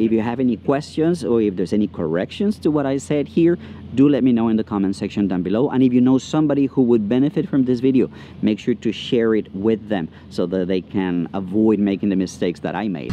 If you have any questions or if there's any corrections to what I said here, do let me know in the comment section down below. And if you know somebody who would benefit from this video, make sure to share it with them so that they can avoid making the mistakes that I made.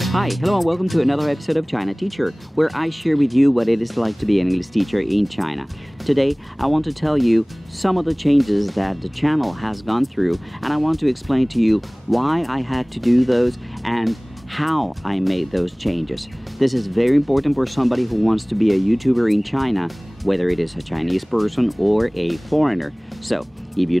Hi, hello and welcome to another episode of China Teacher, where I share with you what it is like to be an English teacher in China. Today, I want to tell you some of the changes that the channel has gone through, and I want to explain to you why I had to do those and how I made those changes. This is very important for somebody who wants to be a YouTuber in China, whether it is a Chinese person or a foreigner. So, if you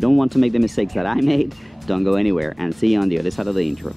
don't want to make the mistakes that I made, don't go anywhere and see you on the other side of the intro.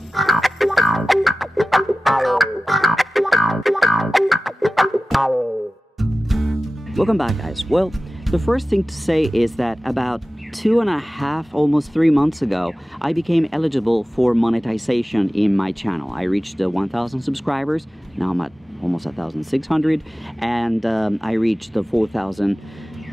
Welcome back guys. Well, the first thing to say is that about two and a half, almost three months ago, I became eligible for monetization in my channel. I reached the 1,000 subscribers. Now I'm at almost 1,600 and um, I reached the 4,000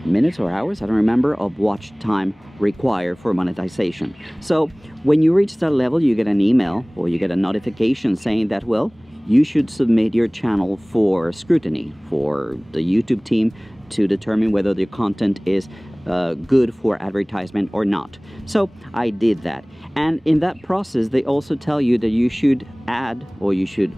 minutes or hours, I don't remember, of watch time required for monetization. So when you reach that level, you get an email or you get a notification saying that, well, you should submit your channel for scrutiny for the YouTube team to determine whether the content is uh, good for advertisement or not. So I did that. And in that process, they also tell you that you should add or you should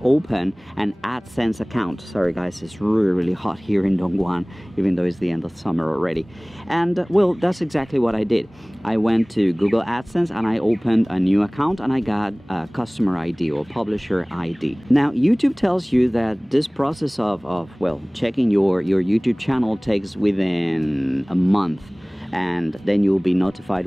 open an AdSense account. Sorry guys, it's really, really hot here in Dongguan, even though it's the end of summer already. And well, that's exactly what I did. I went to Google AdSense and I opened a new account and I got a customer ID or publisher ID. Now, YouTube tells you that this process of, of well, checking your, your YouTube channel takes within a month and then you'll be notified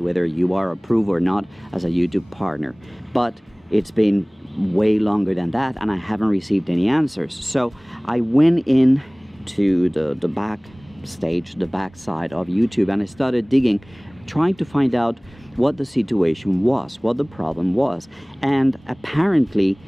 whether you are approved or not as a YouTube partner. But it's been way longer than that and I haven't received any answers. So I went in to the, the back stage, the back side of YouTube and I started digging, trying to find out what the situation was, what the problem was. And apparently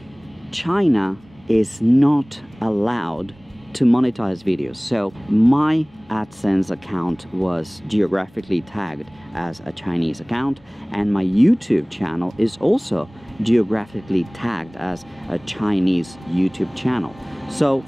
China is not allowed to monetize videos. So my AdSense account was geographically tagged as a Chinese account and my YouTube channel is also geographically tagged as a Chinese YouTube channel. So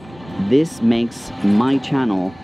this makes my channel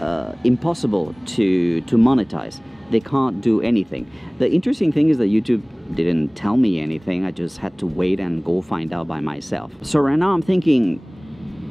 uh, impossible to, to monetize. They can't do anything. The interesting thing is that YouTube didn't tell me anything. I just had to wait and go find out by myself. So right now I'm thinking,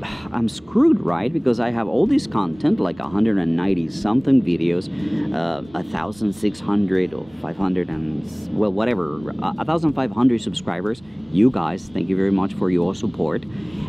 I'm screwed, right? Because I have all this content, like 190 something videos, uh, 1,600 or 500 and, well, whatever, 1,500 subscribers. You guys, thank you very much for your support.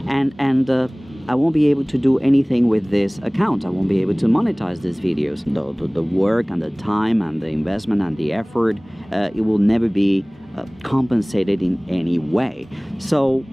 And, and, uh, I won't be able to do anything with this account. I won't be able to monetize these videos. The, the, the work and the time and the investment and the effort, uh, it will never be uh, compensated in any way. So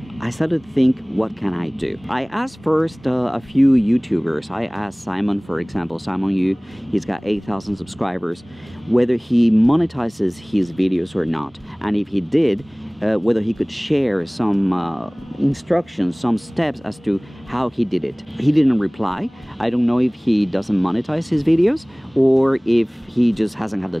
I started to think, what can I do? I asked first uh, a few YouTubers. I asked Simon, for example, Simon Yu, he's got 8,000 subscribers, whether he monetizes his videos or not. And if he did, uh, whether he could share some uh, instructions, some steps as to how he did it. He didn't reply. I don't know if he doesn't monetize his videos or if he just hasn't had the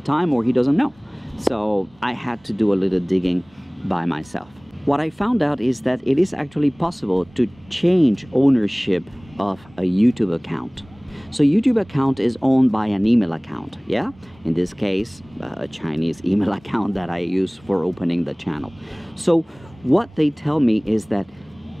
time or he doesn't know. So I had to do a little digging by myself. What I found out is that it is actually possible to change ownership of a YouTube account. So YouTube account is owned by an email account, yeah? In this case, a Chinese email account that I use for opening the channel. So what they tell me is that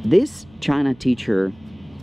this China teacher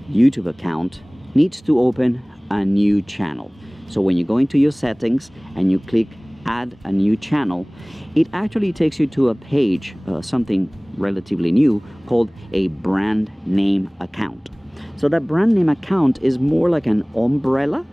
YouTube account needs to open a new channel. So when you go into your settings and you click add a new channel, it actually takes you to a page, uh, something relatively new, called a brand name account. So that brand name account is more like an umbrella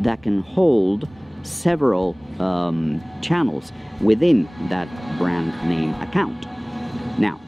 that can hold several um, channels within that brand name account. Now,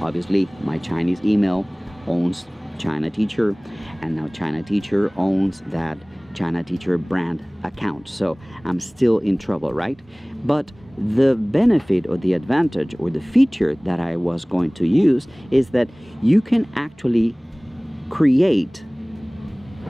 obviously, my Chinese email owns China Teacher, and now China Teacher owns that China Teacher brand account. So I'm still in trouble, right? But the benefit or the advantage or the feature that I was going to use is that you can actually create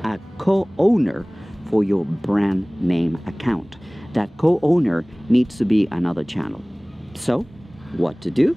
a co-owner for your brand name account. That co-owner needs to be another channel. So what to do?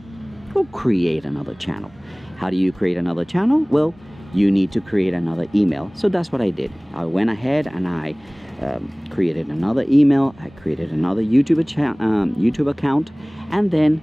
Go create another channel. How do you create another channel? Well, you need to create another email. So that's what I did. I went ahead and I um, created another email. I created another YouTube, um, YouTube account, and then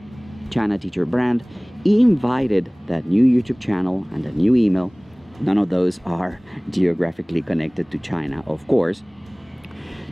China Teacher Brand invited that new YouTube channel and the new email. None of those are geographically connected to China, of course,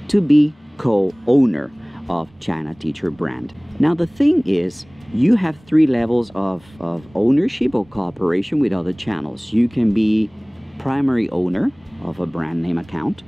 to be co-owner of China Teacher Brand. Now the thing is, you have three levels of, of ownership or cooperation with other channels. You can be primary owner of a brand name account.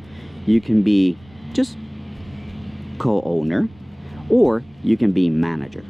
You can be just co-owner or you can be manager.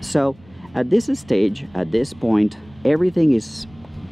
So at this stage, at this point, everything is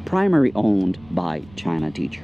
primary owned by China Teacher.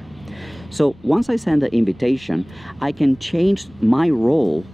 So once I send the invitation, I can change my role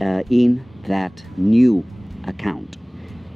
uh, in that new account.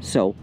So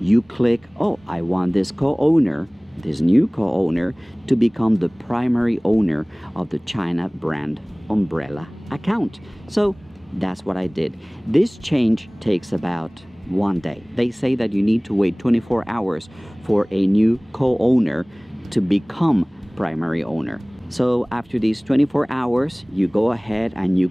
you click, oh, I want this co-owner, this new co-owner, to become the primary owner of the China brand umbrella account. So that's what I did. This change takes about one day. They say that you need to wait 24 hours for a new co-owner to become primary owner. So after these 24 hours, you go ahead and you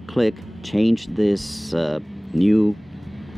click change this uh, new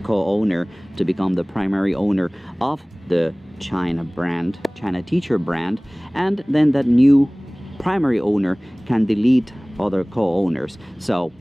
co-owner to become the primary owner of the China brand, China teacher brand, and then that new primary owner can delete other co-owners. So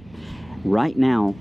right now,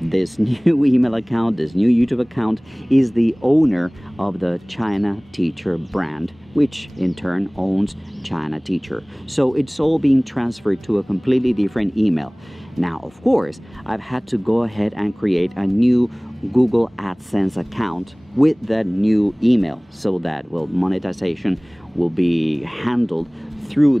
this new email account, this new YouTube account is the owner of the China Teacher brand, which in turn owns China Teacher. So it's all being transferred to a completely different email. Now, of course, I've had to go ahead and create a new Google AdSense account with that new email so that, well, monetization will be handled through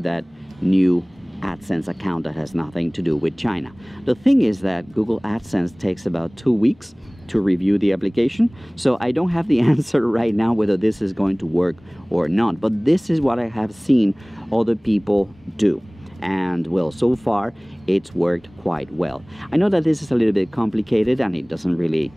that new AdSense account that has nothing to do with China. The thing is that Google AdSense takes about two weeks to review the application. So I don't have the answer right now whether this is going to work or not, but this is what I have seen other people do. And well, so far it's worked quite well. I know that this is a little bit complicated and it doesn't really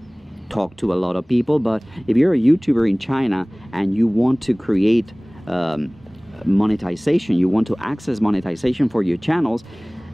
talk to a lot of people, but if you're a YouTuber in China and you want to create um, monetization, you want to access monetization for your channels,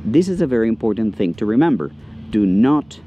this is a very important thing to remember. Do not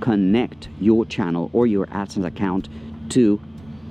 connect your channel or your AdSense account to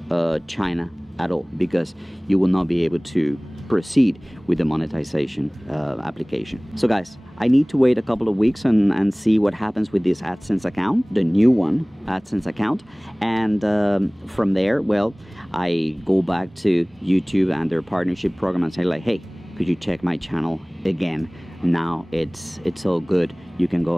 uh, China at all because you will not be able to proceed with the monetization uh, application. So guys, I need to wait a couple of weeks and, and see what happens with this AdSense account, the new one, AdSense account. And um, from there, well, I go back to YouTube and their partnership program and say like, hey, could you check my channel again? Now it's it's all good. You can go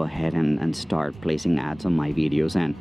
ahead and, and start placing ads on my videos and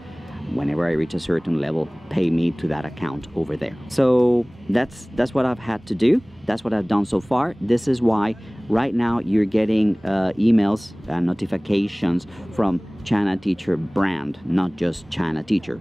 whenever I reach a certain level, pay me to that account over there. So that's that's what I've had to do. That's what I've done so far. This is why right now you're getting uh, emails and notifications from China Teacher brand, not just China Teacher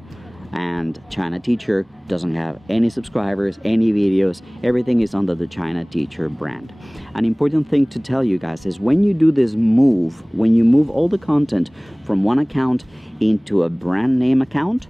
and China Teacher doesn't have any subscribers, any videos, everything is under the China Teacher brand. An important thing to tell you guys is when you do this move, when you move all the content from one account into a brand name account,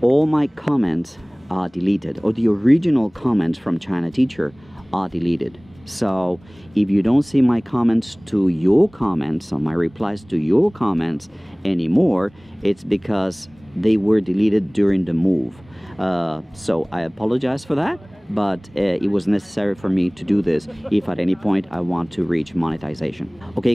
all my comments are deleted, or the original comments from China Teacher are deleted. So if you don't see my comments to your comments or my replies to your comments anymore, it's because they were deleted during the move. Uh, so I apologize for that, but uh, it was necessary for me to do this if at any point I want to reach monetization. Okay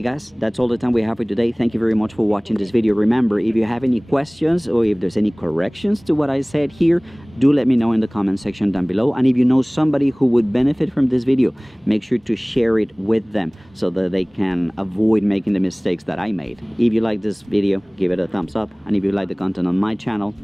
guys, that's all the time we have for today. Thank you very much for watching this video. Remember, if you have any questions or if there's any corrections to what I said here, do let me know in the comment section down below. And if you know somebody who would benefit from this video, make sure to share it with them so that they can avoid making the mistakes that I made. If you like this video, give it a thumbs up. And if you like the content on my channel,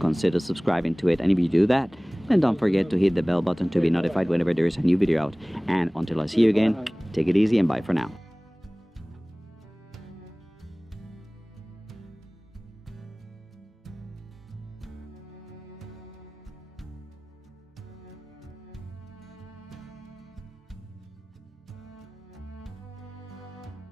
consider subscribing to it. And if you do that, then don't forget to hit the bell button to be notified whenever there is a new video out. And until I see you again, take it easy and bye for now.